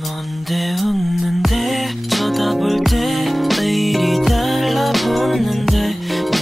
뭔데 웃는데? 쳐다볼 때 매일이 달라붙는데?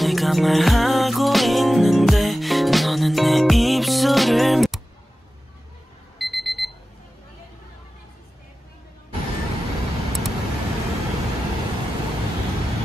내가 말하고 있는데? 너는 내 입술을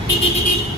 삐삐삐삐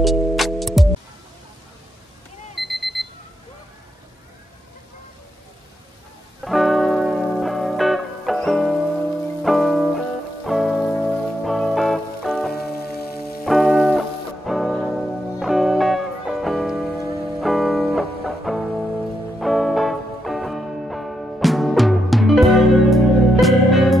Música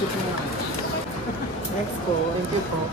Next po. Thank you po.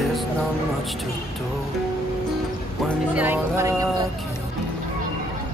There's not much to do when all I can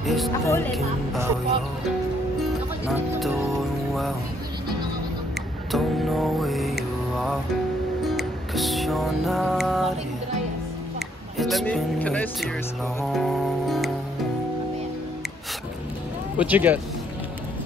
is thinking about you. Not doing well, don't know where you are, cause you're not here. It's Let me- been can I way see too your long. What you get?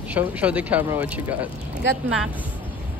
Show show the camera what you got. I got Max.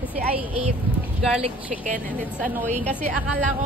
Kasi I ate garlic chicken and it's annoying kasi akala ko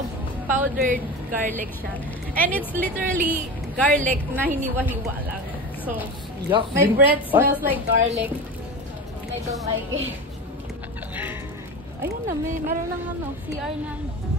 powdered garlic siya. And it's literally garlic na hiniwa-hiwa lang. So, Yuck. my breath smells like garlic. And I don't like it. Ayun na, may, meron lang ano, CR na ano.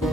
How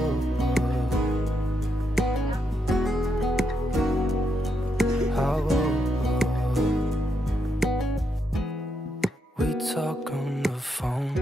we talk on the phone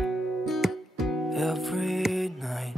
every night.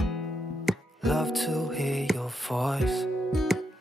Love to hear your voice,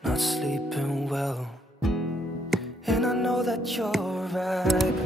not sleeping well. And I know that you're right.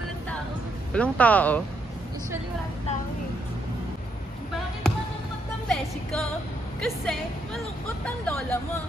Walang tao. Walang tao. Usually walang Kasi malungkot ang lola mo.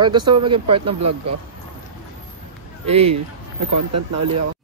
Kaya gusto mo maging part ng vlog ko? Eh, may content na uli ako.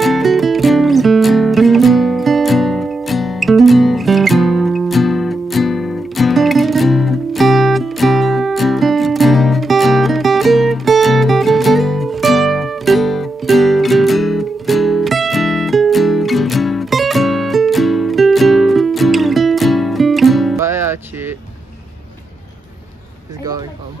He's going home.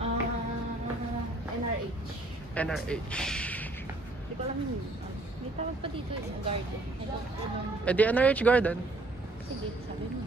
Ah, NRH. NRH. Hindi ko alam yun. May tawag pa dito yung garden. Eh di NRH Garden. Sige, sabi mo.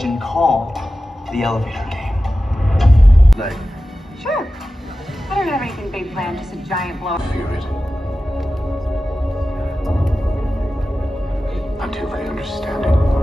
legend called the elevator game. Like, Sure. I don't have anything big planned, just a giant blow. figure it. I'm too very understanding.